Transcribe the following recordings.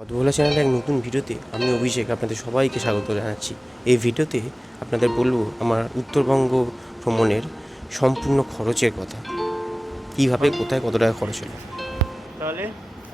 পদভোলা চ্যানেলে এক নতুন ভিডিওতে আমি অভিষেক আপনাদের সবাইকে স্বাগত জানাচ্ছি। এই ভিডিওতে আপনাদের বলব আমার উত্তরবঙ্গ ভ্রমণের সম্পূর্ণ খরচের কথা। কীভাবে কোথায় কত টাকা খরচ হলো? তাহলে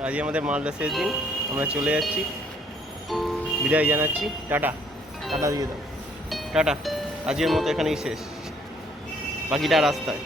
আজই আমাদের মালদা শেষ দিন আমরা চলে যাচ্ছি। বিদায় জানাচ্ছি। টাটা। টাটা দিয়ে দাও। টাটা। আজকের মতো এখানেই শেষ। বাকিটা রাস্তায়।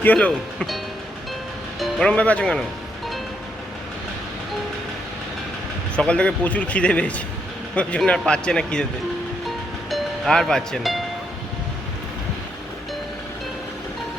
কী হলো? গরম ব্যাপার আছে কেন? সকাল থেকে প্রচুর খিদে পেয়েছে। ওই জন্য আর পাচ্ছে না খিদেতে। আর পাচ্ছে না।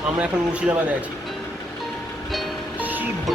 আমরা এখন মুর্শিদাবাদে আছি। শিব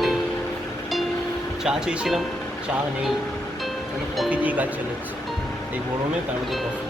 চা চেয়েছিলাম, চা নেই। মানে কফি দিয়ে কাজ চালাচ্ছে এই গরমে তার মধ্যে কফি।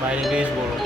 বাইরে বেশ গরম।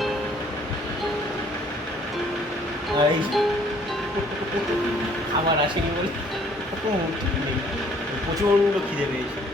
খাবার আসেনি বলে প্রচণ্ড খিদে পেয়েছে।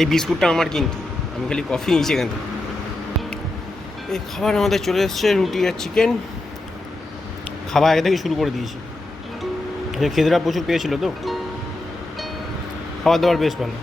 এই বিস্কুটটা আমার কিন্তু। আমি খালি কফি নিয়েছি এখান থেকে। এই খাবার আমাদের চলে এসছে রুটি আর চিকেন খাবার আগে থেকে শুরু করে দিয়েছি। খেদেরা প্রচুর পেয়েছিল তো। খাবার দাবার বেশ ভালো।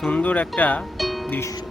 সুন্দর একটা দৃশ্য।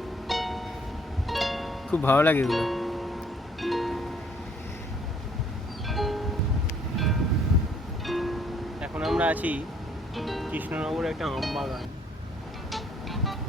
খুব ভালো লাগে এগুলো। এখন আমরা আছি কৃষ্ণনগরে একটা আম বাগান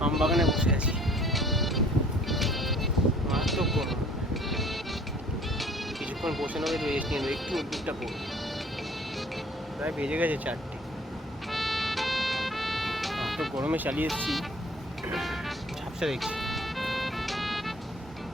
আম বাগানে বসে আছি। মারাত্মক গরম। কিছুক্ষণ বসে নেবে রেস্ট নিয়ে একটু উদ্যোগটা করব প্রায় বেজে গেছে চারটে। তো গরমে চালিয়ে এসেছি। ঝাপসা দেখছি।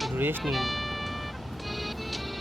একটু রেস্ট নিন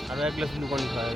আরও এক গ্লাস গ্লুকন খাওয়া।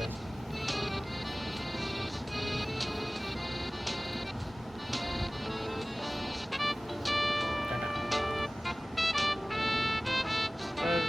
আর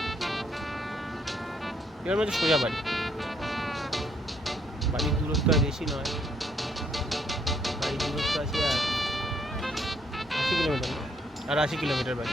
এবার মধ্যে সোজা বাড়ি। বাড়ির দূরত্ব আর বেশি নয়। বাড়ির দূরত্ব আছে আর আশি কিলোমিটার আর আশি কিলোমিটার বাড়ি।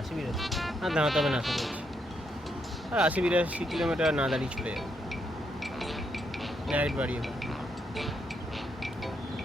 আশি বিরাশি আর দাঁড়াতে হবে না আশা করছি আর আশি বিরাশি কিলোমিটার না দাঁড়িয়ে চলে যাবে। নাইট বাড়িয়ে দেবে।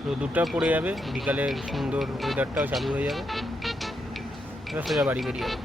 রোদুরটা পড়ে যাবে, বিকালে সুন্দর ওয়েদারটাও চালু হয়ে যাবে। এবার সোজা বাড়ি বেরিয়ে যাবে।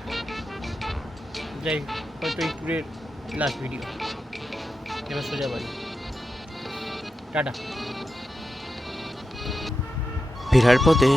যাই হয়তো এই ট্যুরের লাস্ট ভিডিও এবার সোজা বাড়ি। টাটা। ফেরার পথে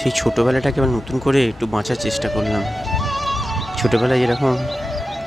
সেই ছোটোবেলাটাকে আবার নতুন করে একটু বাঁচার চেষ্টা করলাম। ছোটোবেলায় যেরকম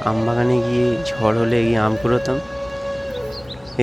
আম বাগানে গিয়ে ঝড় হলে গিয়ে আম কুড়োতাম।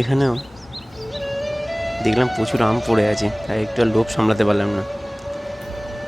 এখানেও দেখলাম প্রচুর আম পড়ে আছে তাই একটু আর লোভ সামলাতে পারলাম না।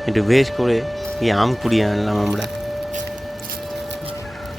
একটু বেশ করে এই আম কুড়িয়ে আনলাম আমরা।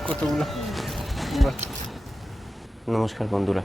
কতগুলো? নমস্কার বন্ধুরা।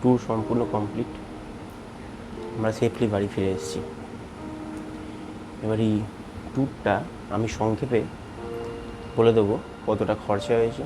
ট্যুর সম্পূর্ণ কমপ্লিট। আমরা সেফলি বাড়ি ফিরে এসেছি। এবার এই ট্যুরটা আমি সংক্ষেপে বলে দেবো কতটা খরচা হয়েছে,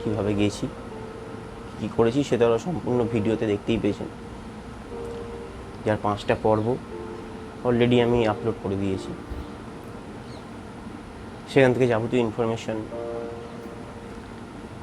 কীভাবে গেছি, কী করেছি সেটা ওরা সম্পূর্ণ ভিডিওতে দেখতেই পেয়েছেন। যার পাঁচটা পর্ব অলরেডি আমি আপলোড করে দিয়েছি। সেখান থেকে যাবতীয় ইনফরমেশন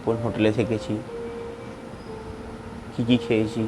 কোন হোটেলে থেকেছি, কী কী খেয়েছি,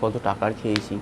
কত টাকার খেয়েছি,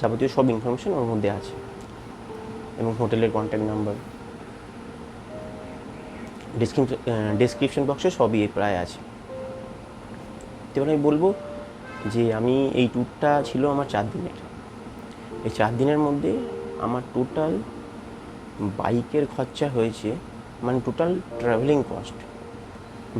যাবতীয় সব ইনফরমেশন ওর মধ্যে আছে। এবং হোটেলের কন্ট্যাক্ট নাম্বার ডেসক্রিপশন বক্সে সবই প্রায় আছে। তো এবার আমি বলব যে আমি এই ট্যুরটা ছিল আমার চার দিনের। এই চার দিনের মধ্যে আমার টোটাল বাইকের খরচা হয়েছে মানে টোটাল ট্রাভেলিং কস্ট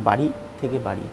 বাড়ি থেকে বাড়ি।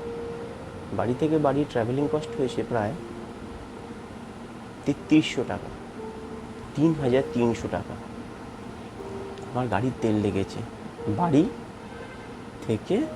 বাড়ি থেকে বাড়ি ট্রাভেলিং কস্ট হয়েছে প্রায় তেত্রিশশো টাকা, তিন হাজার তিনশো টাকা। আমার গাড়ির তেল লেগেছে। বাড়ি থেকে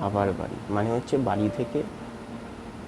আবার বাড়ি। মানে হচ্ছে বাড়ি থেকে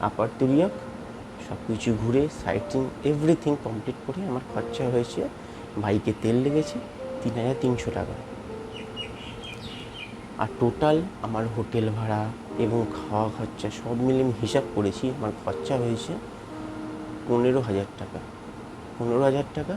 আপার তুরিয়াক সব কিছু ঘুরে সাইটিং এভরিথিং কমপ্লিট করে আমার খরচা হয়েছে। বাইকে তেল লেগেছে তিন হাজার তিনশো টাকা। আর টোটাল আমার হোটেল ভাড়া এবং খাওয়া খরচা সব মিলে আমি হিসাব করেছি, আমার খরচা হয়েছে পনেরো হাজার টাকা। পনেরো হাজার টাকা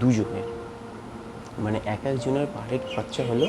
দুজনের। মানে এক একজনের পার হেড খরচা হলো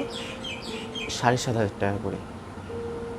সাড়ে সাত হাজার টাকা করে।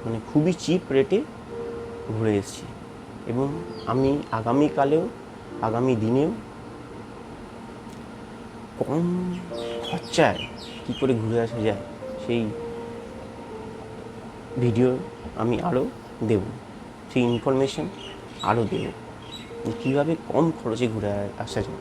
মানে খুবই চিপ রেটে ঘুরে এসেছি। এবং আমি আগামীকালেও, আগামী দিনেও কম খরচায় কী করে ঘুরে আসা যায় সেই ভিডিও আমি আরও দেব। সেই ইনফরমেশন আরও দেব কীভাবে কম খরচে ঘুরে আসা যায়।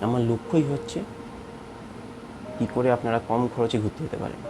আমার লক্ষ্যই হচ্ছে কী করে আপনারা কম খরচে ঘুরতে যেতে পারেন?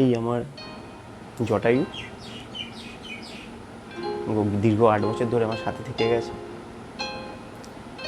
এই আমার জটায়ু দীর্ঘ আট বছর ধরে আমার সাথে থেকে গেছে।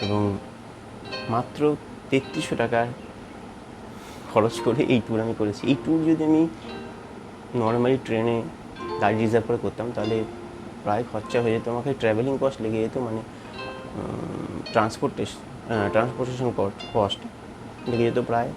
এবং মাত্র তেত্রিশশো টাকার খরচ করে এই ট্যুর আমি করেছি। এই ট্যুর যদি আমি নর্মালি ট্রেনে গাড়ি রিজার্ভ করে করতাম, তাহলে প্রায় খরচা হয়ে যেত। আমাকে ট্রাভেলিং কস্ট লেগে যেত মানে ট্রান্সপোর্টেশন ট্রান্সপোর্টেশন কস্ট লেগে যেত প্রায়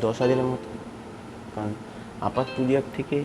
দশ হাজারের মতো। কারণ আপার টুরিয়ার থেকে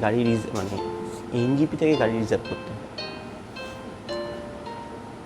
গাড়ি রিজার্ভ মানে এনজিপি থেকে গাড়ি রিজার্ভ করতে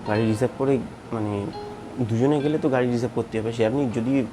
গাড়ি রিজার্ভ করে মানে দুজনে গেলে তো গাড়ি রিজার্ভ করতে হবে। সে আপনি যদি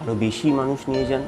আরও বেশি মানুষ নিয়ে যান,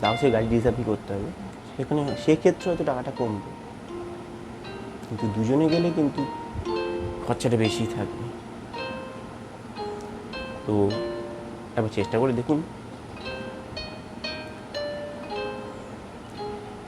তাও সে গাড়ি রিজার্ভই করতে হবে। সেখানে সেক্ষেত্রে হয়তো টাকাটা কমবে। কিন্তু দুজনে গেলে কিন্তু খরচাটা বেশি থাকবে। তো একবার চেষ্টা করে দেখুন।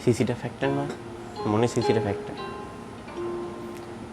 সিসিটা ফ্যাক্টর নয়, মনে সিসিটা ফ্যাক্টর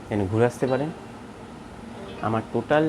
যেন ঘুরে আসতে পারেন। আমার টোটাল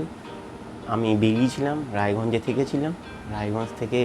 আমি বেরিয়েছিলাম, রায়গঞ্জে থেকেছিলাম। রায়গঞ্জ থেকে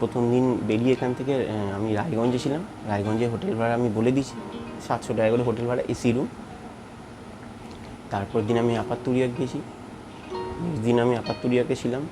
প্রথম দিন বেরিয়ে এখান থেকে আমি রায়গঞ্জে ছিলাম। রায়গঞ্জে হোটেল ভাড়া আমি বলে দিয়েছি, সাতশো টাকা করে হোটেল ভাড়া এসি রুম তারপর দিন আমি আপাতুরিয়া গিয়েছি। নেক্সট দিন আমি আপাতুরিয়াকে ছিলাম,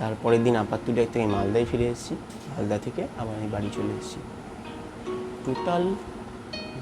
তারপরের দিন আপাতুরিয়া থেকে মালদায় ফিরে এসেছি। মালদা থেকে আবার আমি বাড়ি চলে এসেছি। টোটাল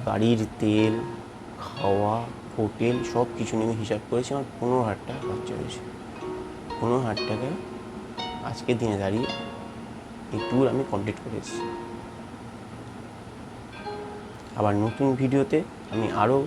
বাড়ির তেল, খাওয়া, হোটেল সব কিছু নিয়ে হিসাব করেছি, আমার পনেরো হাজার টাকা খরচা হয়েছে। পনেরো হাজার টাকায় আজকের দিনে দাঁড়িয়ে এই ট্যুর আমি কমপ্লিট করে এসেছি। আবার নতুন ভিডিওতে আমি আরও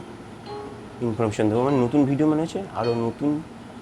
ইনফরমেশন দেবো। মানে নতুন ভিডিও মানে হচ্ছে আরও নতুন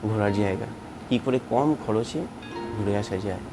ঘোরার জায়গা। কী করে কম খরচে ঘুরে আসা যায়।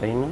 তাই না?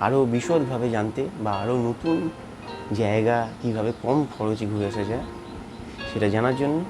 আরও বিশদভাবে জানতে বা আরও নতুন জায়গা কীভাবে কম খরচে ঘুরে আসা যায়, সেটা জানার জন্য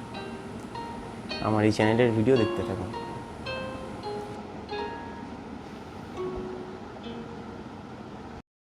আমার এই চ্যানেলের ভিডিও দেখতে থাকুন।